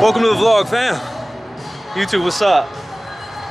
Welcome to the vlog, fam. YouTube, what's up?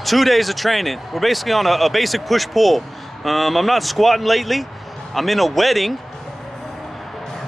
Two days of training. We're basically on a, a basic push-pull. Um, I'm not squatting lately. I'm in a wedding,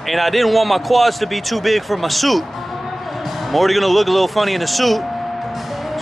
and I didn't want my quads to be too big for my suit. I'm already gonna look a little funny in the suit,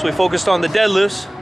so we focused on the deadlifts.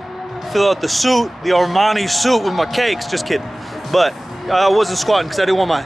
Fill out the suit, the Armani suit with my cakes. Just kidding. But I wasn't squatting because I didn't want my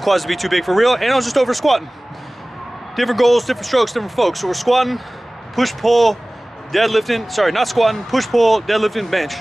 quads to be too big for real, and I was just over squatting. Different goals, different strokes, different folks. So we're squatting, push pull, deadlifting, sorry, not squatting, push pull, deadlifting, bench.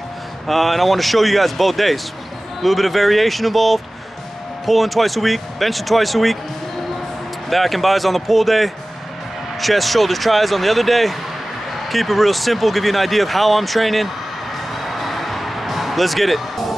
Uh, and I want to show you guys both days. A little bit of variation involved. Pulling twice a week, benching twice a week. Back and bis on the pull day. Chest, shoulders, tris on the other day. Keep it real simple, give you an idea of how I'm training. Let's get it.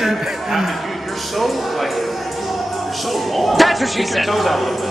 Real dinger. I you, you're so like you're so long. That's what she Kick your said. toes out a little bit.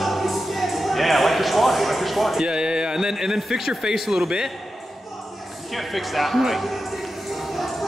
Yeah, like you're squatting, like you're squatting. Yeah, yeah, yeah. And then and then fix your face a little bit. You can't fix that, hmm. Mike.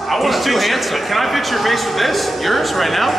I want He's to too fix handsome. Can I fix your face with this? Yours right now?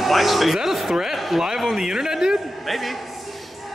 no, Mike's Is that a threat live on the internet, dude? Maybe.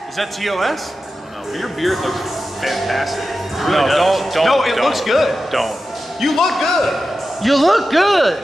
Is that TOS? No, but your beard looks fantastic. It No, really does. don't, don't. No, it don't. looks good. Don't. You look good. You look good.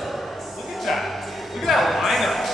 Look at that. Look at that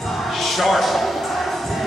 lineup. Sharp.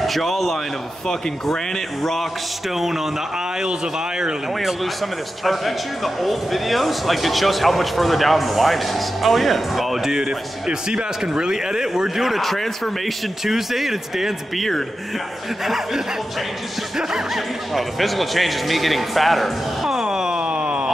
Jawline of a fucking granite rock stone on the Isles of Ireland. I want you to lose some of this turkey. I turkey. bet you the old videos, like it shows how much further down the line is. Oh yeah. Oh, dude, if, if Seabass can really edit, we're doing a Transformation Tuesday and it's Dan's beard. Physical changes, just your change. Oh, the physical change is me getting fatter. Aww.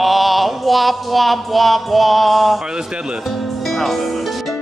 Oh, wop, wop, wop, wop. All right, let's deadlift.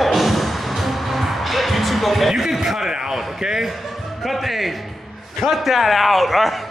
Oh, okay? You can cut it out, okay? Cut the cut that out. all right?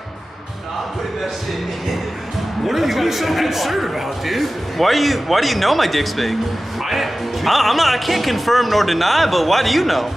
What are you, what are you so concerned about, dude? Why do you Why do you know my dick's big? I, I, I'm not. I can't confirm nor deny, but why do you know?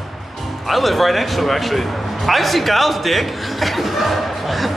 I live right next to him, actually. I see Kyle's dick.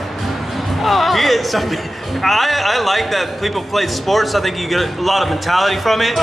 He is something. I, I like that people play sports. I think you get a lot of mentality from it.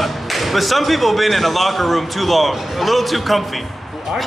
But some people have been in a locker room too long, a little too comfy. I,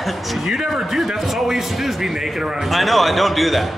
you never do. That's all we used to do is be naked around each other. I know. I don't do that.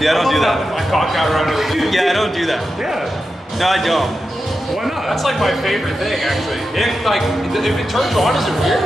Yeah, I don't do that. My cock got around to the Yeah, I don't do that. Yeah. No, I don't. Why not? That's like my favorite thing, actually. It, like, if it turns on, is it weird?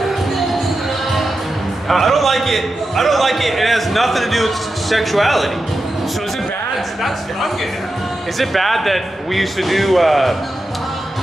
I don't like it. I don't like it. It has nothing to do with sexuality. so is it bad? That's, that's I'm getting at. Is it bad that we used to do, uh,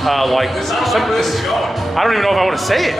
uh, like, this, some, this is going. I don't even know if I want to say it.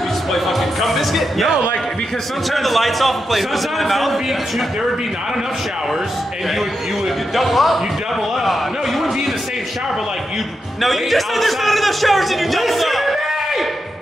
We used to play fucking cum biscuit? No, like because sometimes Turn the lights off and play who's in my Sometimes there would, be two, there would be not enough showers, and you would you would You double up? You double up. No, you wouldn't be in the same shower, but like you. No, you just said there's not enough showers and you doubled Listen up. to me!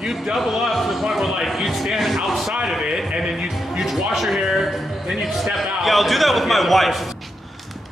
You double up to the point where like you'd stand outside of it, and then you you'd wash your hair, then you'd step out. Yeah, I'll do that with my wife.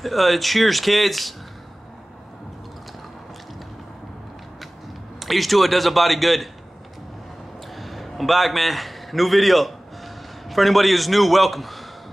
Uh, cheers, kids. H2O does a body good. I'm back, man. New video. For anybody who's new, welcome.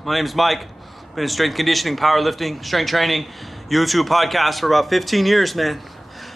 My name is Mike. Been in strength conditioning, powerlifting, strength training, YouTube podcast for about 15 years, man.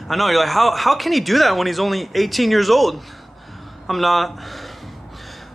I know you're like, how how can he do that when he's only 18 years old? I'm not.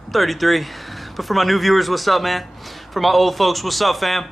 I'm 33. But for my new viewers, what's up, man? For my old folks, what's up, fam?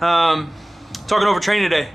Um, talking over training today.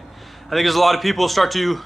I think there's a lot of people start to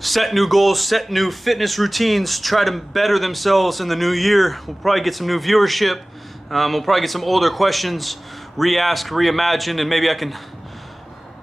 set new goals, set new fitness routines, try to better themselves in the new year. We'll probably get some new viewership. Um, we'll probably get some older questions, re-ask, reimagine, and maybe I can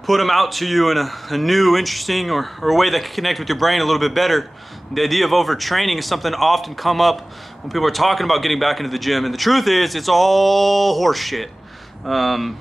put them out to you in a, a new, interesting, or, or a way that can connect with your brain a little bit better. The idea of overtraining is something often come up when people are talking about getting back into the gym, and the truth is, it's all horseshit. Um,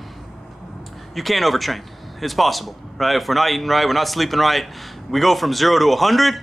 you can't overtrain. It's possible, right? If we're not eating right, we're not sleeping right, we go from zero to 100.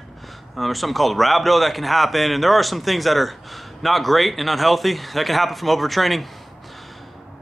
Um, there's something called rhabdo that can happen, and there are some things that are not great and unhealthy that can happen from overtraining.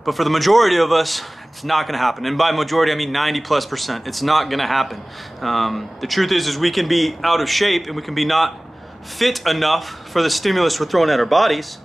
But for the majority of us, it's not going to happen. And by majority, I mean 90 plus percent. It's not going to happen. Um, the truth is, is we can be out of shape and we can be not fit enough for the stimulus we're throwing at our bodies.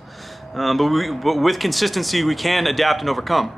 Um, but, we, but with consistency, we can adapt and overcome.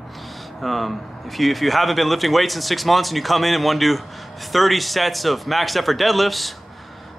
Um, if you if you haven't been lifting weights in six months and you come in and want to do 30 sets of max effort deadlifts,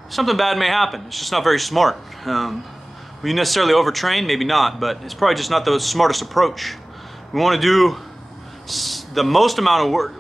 something bad may happen. It's just not very smart. Um, will you necessarily overtrain? Maybe not, but it's probably just not the smartest approach. We want to do the most amount of work.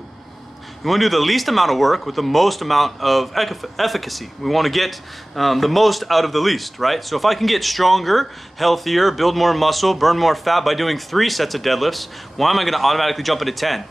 We want to do the least amount of work with the most amount of efficacy. We want to get um, the most out of the least, right? So if I can get stronger, healthier, build more muscle, burn more fat by doing three sets of deadlifts, why am I going to automatically jump into 10?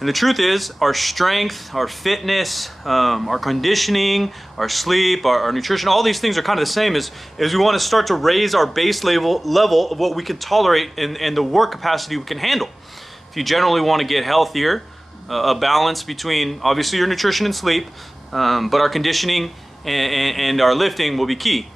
And the truth is, our strength, our fitness, um, our conditioning, our sleep, our, our nutrition, all these things are kind of the same as, as we want to start to raise our base level, level of what we can tolerate and, and the work capacity we can handle. If you generally want to get healthier, uh, a balance between obviously your nutrition and sleep, um, but our conditioning and, and, and our lifting will be key.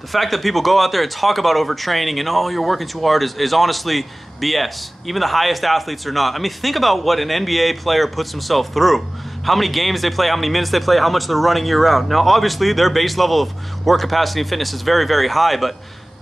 The fact that people go out there and talk about overtraining and oh you're working too hard is, is honestly BS. Even the highest athletes are not. I mean think about what an NBA player puts himself through. How many games they play, how many minutes they play, how much they're running year round. Now obviously their base level of work capacity and fitness is very, very high, but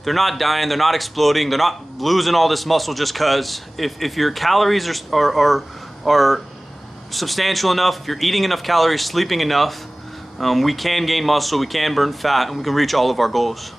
they're not dying, they're not exploding, they're not losing all this muscle just cause. If, if your calories are, are, are, are substantial enough, if you're eating enough calories, sleeping enough, um, we can gain muscle, we can burn fat, and we can reach all of our goals.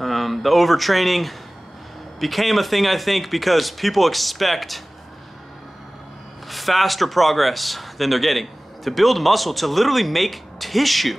Um, the overtraining became a thing, I think, because people expect faster progress than they're getting. To build muscle, to literally make tissue,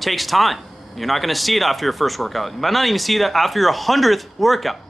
takes time. You're not gonna see it after your first workout. You might not even see it after your 100th workout.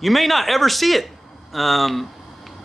You may not ever see it. Um,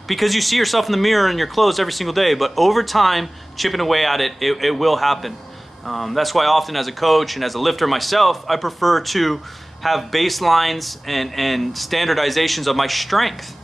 because you see yourself in the mirror and your clothes every single day, but over time, chipping away at it, it, it will happen. Um, that's why often as a coach and as a lifter myself, I prefer to have baselines and, and standardizations of my strength.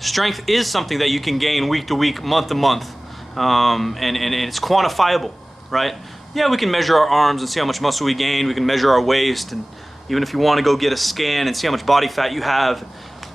Strength is something that you can gain week to week, month to month, um, and, and, and it's quantifiable, right? Yeah, we can measure our arms and see how much muscle we gain. We can measure our waist, and even if you want to go get a scan and see how much body fat you have,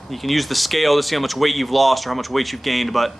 you can use the scale to see how much weight you've lost or how much weight you've gained. But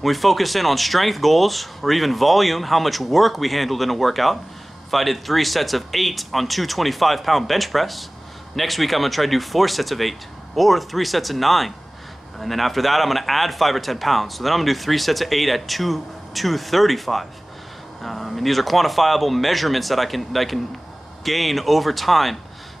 when we focus in on strength goals or even volume, how much work we handled in a workout, if I did three sets of eight on 225 pound bench press, next week I'm gonna try to do four sets of eight or three sets of nine. And then after that, I'm gonna add five or 10 pounds. So then I'm gonna do three sets of eight at two, 235. Um, and these are quantifiable measurements that I can, that I can gain over time.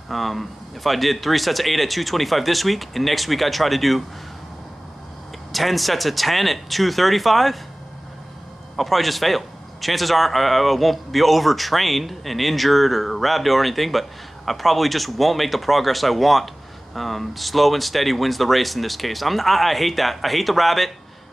Um, if I did three sets of eight at 225 this week, and next week I try to do 10 sets of 10 at 235, I'll probably just fail. Chances are I, won't be overtrained and injured or rhabdo or anything, but I probably just won't make the progress I want. Um, slow and steady wins the race in this case. I'm, I, I hate that. I hate the rabbit.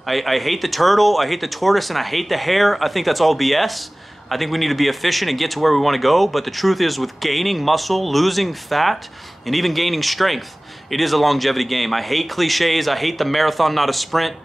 I, I hate the turtle. I hate the tortoise, and I hate the hare. I think that's all BS. I think we need to be efficient and get to where we want to go. But the truth is, with gaining muscle, losing fat, and even gaining strength, it is a longevity game. I hate cliches. I hate the marathon, not a sprint.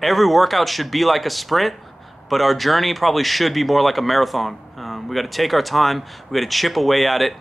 Every workout should be like a sprint, but our journey probably should be more like a marathon. Um, we got to take our time. We got to chip away at it.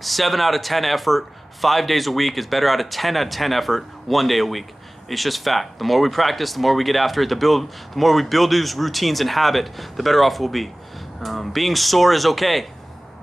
Seven out of 10 effort, five days a week is better out of 10 out of 10 effort, one day a week. It's just fact. The more we practice, the more we get after it, the, build, the more we build these routines and habit, the better off we'll be. Um, being sore is okay.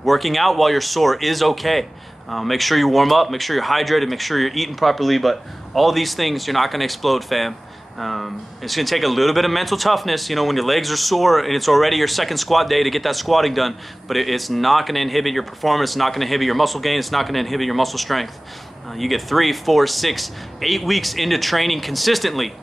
Working out while you're sore is okay. Um, make sure you warm up, make sure you're hydrated, make sure you're eating properly, but all these things, you're not gonna explode, fam. Um, it's gonna take a little bit of mental toughness, you know, when your legs are sore and it's already your second squat day to get that squatting done, but it, it's not gonna inhibit your performance, not gonna inhibit your muscle gain, it's not gonna inhibit your muscle strength. Uh, you get three, four, six, eight weeks into training consistently,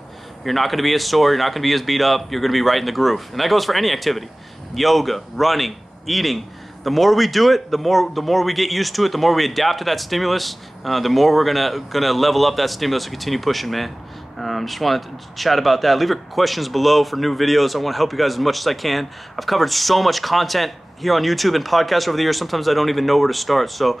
you're not gonna be as sore, you're not gonna be as beat up, you're gonna be right in the groove. And that goes for any activity. Yoga, running, eating, the more we do it, the more the more we get used to it, the more we adapt to that stimulus, uh, the more we're gonna gonna level up that stimulus and continue pushing, man. Um, just wanted to chat about that. Leave your questions below for new videos. I want to help you guys as much as I can. I've covered so much content here on YouTube and podcasts over the years. Sometimes I don't even know where to start. So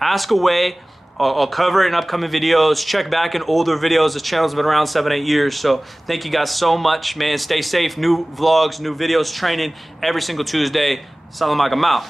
ask away. I'll, I'll cover it in upcoming videos. Check back in older videos. This channel's been around seven, eight years. So thank you guys so much, man. Stay safe. New vlogs, new videos, training every single Tuesday. Salam alaikum out.